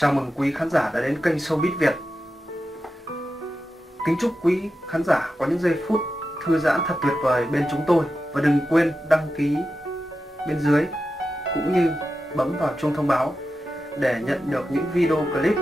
Chào mừng quý khán giả đã đến kênh Showbiz Việt. Kính chúc quý khán giả có những giây phút thư giãn thật tuyệt vời bên chúng tôi. Và đừng quên đăng ký bên dưới, cũng như bấm vào chuông thông báo để nhận được những video clip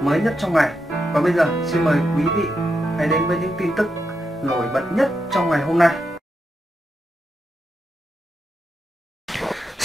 mới nhất trong ngày. Và bây giờ, xin mời quý vị hãy đến với những tin tức nổi bật nhất trong ngày hôm nay.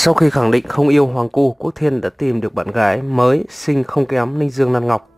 Sau khi khẳng định không yêu Hoàng Cu, Quốc Thiên đã tìm được bạn gái mới xinh không kém Ninh Dương Lan Ngọc.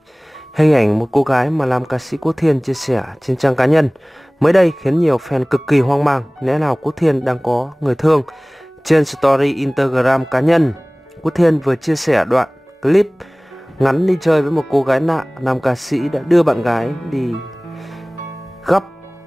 Hình ảnh một cô gái mà làm ca sĩ Quốc Thiên chia sẻ trên trang cá nhân mới đây khiến nhiều fan cực kỳ hoang mang lẽ nào Quốc Thiên đang có người thương. Trên story Instagram cá nhân, Quốc Thiên vừa chia sẻ đoạn clip ngắn đi chơi với một cô gái lạ nam ca sĩ đã đưa bạn gái đi gấp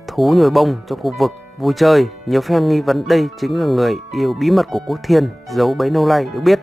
thú nhồi bông trong khu vực vui chơi. Nhiều fan nghi vấn đây chính là người yêu bí mật của Quốc Thiên giấu bấy lâu nay được biết.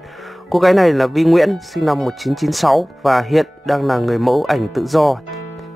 Cô gái này là Vi Nguyễn, sinh năm 1996 và hiện đang là người mẫu ảnh tự do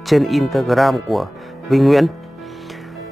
trên Instagram của Vi Nguyễn.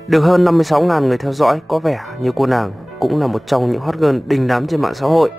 Được hơn 56.000 người theo dõi, có vẻ như cô nàng cũng là một trong những hot girl đình đám trên mạng xã hội.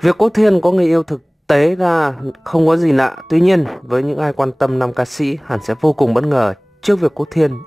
Việc Quốc Thiên có người yêu thực tế ra không có gì lạ, tuy nhiên với những ai quan tâm nam ca sĩ hẳn sẽ vô cùng bất ngờ trước việc cố Thiên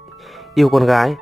yêu con gái.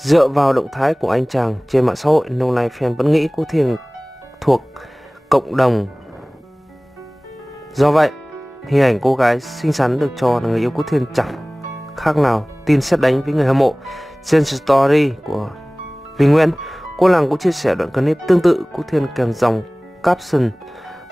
Dựa vào động thái của anh chàng trên mạng xã hội, No Life Fan vẫn nghĩ cố Thiên thuộc cộng đồng. Do vậy, hình ảnh cô gái xinh xắn được cho là người yêu cố Thiên chẳng khác nào tin xét đánh với người hâm mộ. Trên story của Vi Nguyễn, cô nàng cũng chia sẻ đoạn clip tương tự cố Thiên kèm dòng caption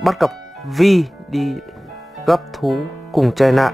bắt gặp Vi đi gấp thú cùng trai nạ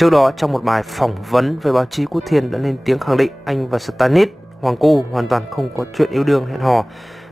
Trước đó trong một bài phỏng vấn với báo chí Quốc Thiên đã lên tiếng khẳng định anh và Stanis Hoàng Cu hoàn toàn không có chuyện yêu đương hẹn hò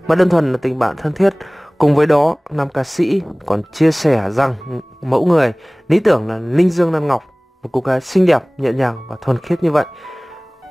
mà đơn thuần là tình bạn thân thiết. Cùng với đó, nam ca sĩ còn chia sẻ rằng mẫu người lý tưởng là Linh Dương Lan Ngọc, một cô gái xinh đẹp, nhẹ nhàng và thuần khiết như vậy.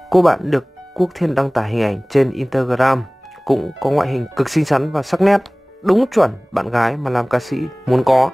Cô bạn được Quốc Thiên đăng tải hình ảnh trên Instagram cũng có ngoại hình cực xinh xắn và sắc nét, đúng chuẩn bạn gái mà làm ca sĩ muốn có.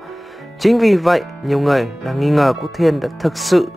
Chính vì vậy, nhiều người đang nghi ngờ Quốc Thiên đã thực sự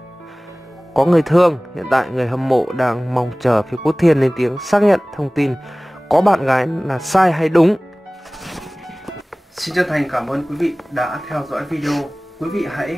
có người thương. Hiện tại người hâm mộ đang mong chờ phía Quốc Thiên lên tiếng xác nhận thông tin có bạn gái là sai hay đúng. Xin chân thành cảm ơn quý vị đã theo dõi video. Quý vị hãy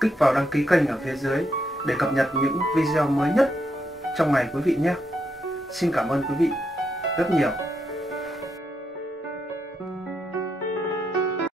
kích vào đăng ký kênh ở phía dưới để cập nhật những video mới nhất trong ngày quý vị nhé. Xin cảm ơn quý vị rất nhiều.